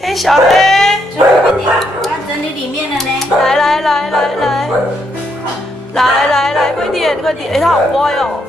哎，小黑，我要整理里面了呢。来来来来来，来来来，快点快点，哎，它好乖哦。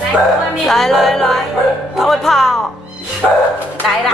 来，外面。来来来，它会怕哦。来啦，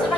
吃吧。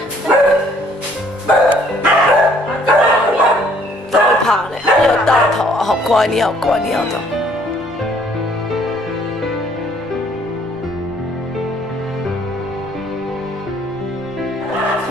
它会怕嘞，没有大头啊，好乖，你好乖，你好头。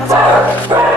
没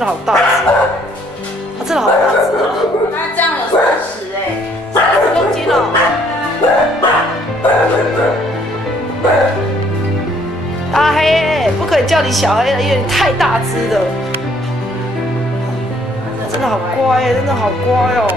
它真的好大只，它真的好大只哦，它这样有三十哎。三十公斤哦。大黑，不可以叫你小黑了，因为你太大只了。真的好乖耶，真的好乖哦。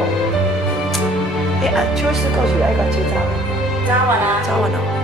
哎，啊，邱医师告诉你爱感结扎，扎完了。扎完了。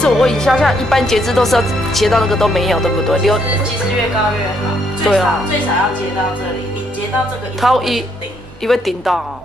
哎，邱医师，我问一下，像一般截肢都是要截到那个都没有，对不对？留其实越高越好。对啊最少最少要截到这里，你截到这个它一顶。因为顶到哦。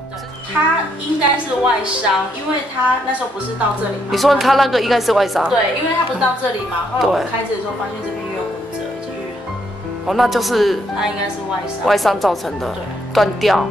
他应该是外伤，因为他那时候不是到这里嘛。你说他那个应该是外伤？对，因为他不是到这里嘛，后来我对开始的时候发现这边又有骨折，已经愈合，哦，那就是那应该是外伤。外伤造成的对，断掉，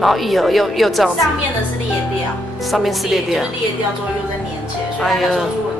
然后愈合又又这样子，上面的是裂掉，上面是裂掉就是裂掉之后又再粘起来，所以他那时候出很多血就是这里。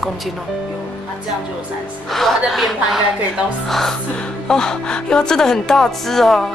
十公斤哦。有，他这样就有三十，如果他在变胖，应该可以到四十。哦，因为它真的很大只啊。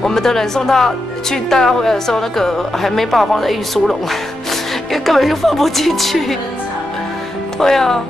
我们的人送他去带他回来的时候，那个还没办法放在运输笼，因为根本就放不进去。对啊，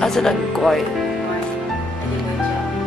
他真的很乖。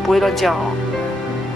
不会乱叫哦，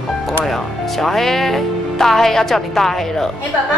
好乖啊。小黑，大黑要叫你大黑了。黑宝宝。